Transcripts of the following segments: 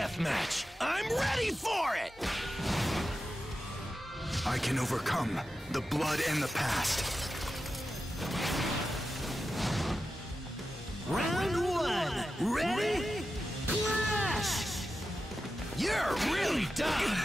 deathmatch. I'm ready for it! I can overcome the blood and the past. Round one. Ready? Clash! You're really done!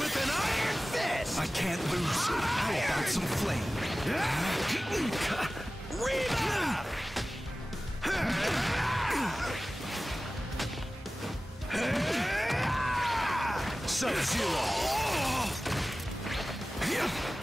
With an iron fist! I can't lose. How about some flame? Reba! Sub-Zero!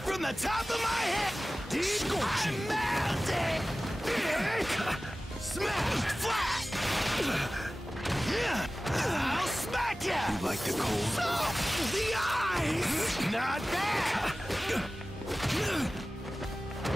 From the top of my head! Scorching. I'm melting! Smash flat! I'll smack ya! You like the cold? Oh, the eyes! Not bad!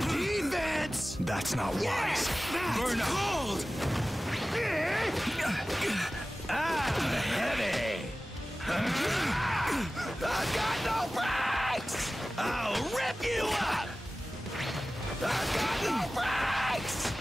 Defense! That's not wise. Yes! That's Burn up. cold! I got no brakes! I'll rip you up! I got no brakes!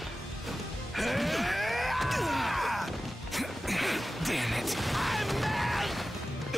Damn it. I'm mad!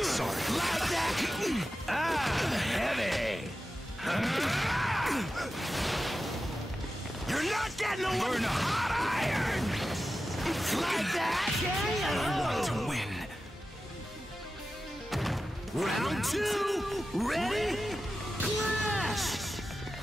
Sorry. Like that! Ah, heavy! You're not getting away with up. hot iron! Like that! I want to win. Round two! Ready? Clash!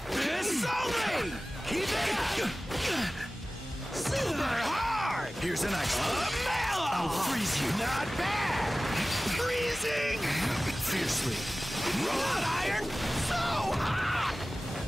This only! Keep it up! Super hard! Here's an ice. A mellow! I'll freeze you. Not bad! Freezing! Fiercely. Wrought iron! So hot!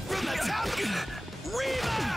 From the top! Reba!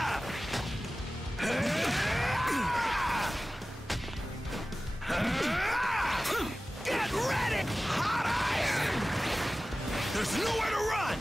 There's nowhere to run!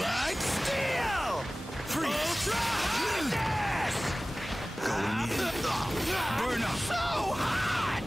Like steel! Ultra hotness! Going in. Burn up. So hot!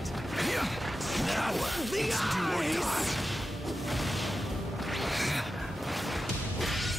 Now, the eyes!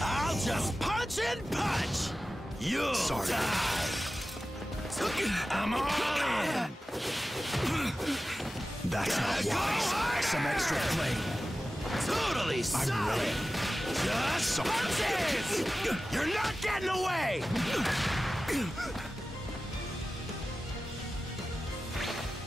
I'll just punch and punch! You'll Sorry. die! I'm all in! That's not wise. Some extra flame. Totally solid! ready. Just Sorry. punches! You're not getting away!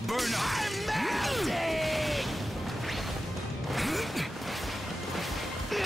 Burn up. I'm melting!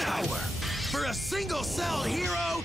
Power. For a single-cell hero?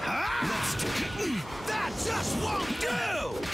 Let's That just won't do!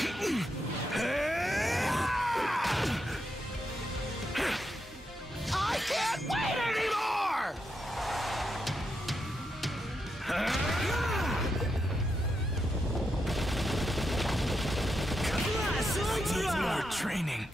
Training.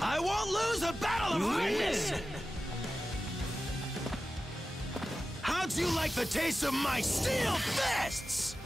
I won't lose a battle of hardness! How'd you like the taste of my steel fists?